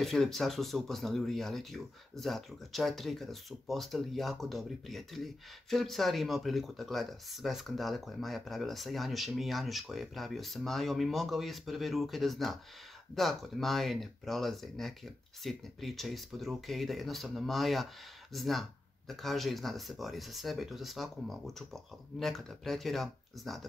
I Filip Car su se upoznali u realitiju Zatruga 4 kada su postali jako dobri prijatelji. Filip Car je imao priliku da gleda sve skandale koje je Maja pravila sa Janjušem i Janjuš koje je pravio sa Majom i mogao je iz prve ruke da zna da kod Maje ne prolaze neke sitne priče ispod ruke i da jednostavno Maja zna da kaže i zna da se bori za sebe i to za svaku moguću pohvalu. Nekada pretjera, zna da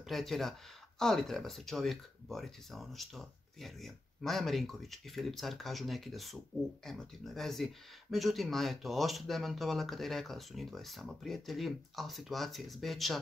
pretjera, ali treba se čovjek boriti za ono što vjeruje. Maja Marinković i Filip Car kažu neki da su u emotivnoj vezi, međutim Maja je to oštro demantovala kada je rekla da su njih dvoje samo prijatelji, a situacija iz Beča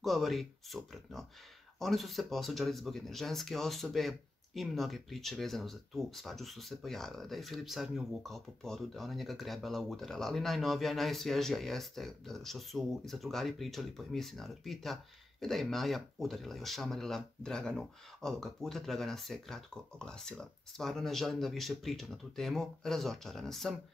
govori suprotno. Oni su se posuđali zbog jedne ženske osobe i mnoge priče vezano za tu svađu su se pojavile. Da je Filip Car nju vukao po podu, da ona njega grebala, udarala, ali najnovija i najsvježija jeste što su i drugari pričali po emisiji Narod pita, je da je Maja udarila i ošamarila Draganu. Ovoga puta Dragana se kratko oglasila. Stvarno ne želim da više pričam na tu temu, razočarana sam,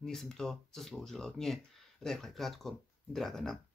nisam to zaslužila od nje, rekla je kratko Dragana.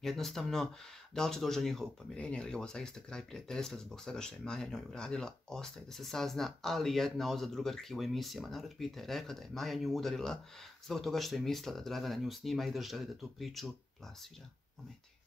Jednostavno, da li će doći do njihovog pomirenja ili ovo zaista kraj prijateljstva zbog svega što je Maja njoj uradila, ostaje da se sazna, ali jedna od drugarki u emisijama Narod pita je rekla da je Maja nju udarila zbog toga što je mislila da Dragana nju snima i da želi da tu priču plasira u mediji.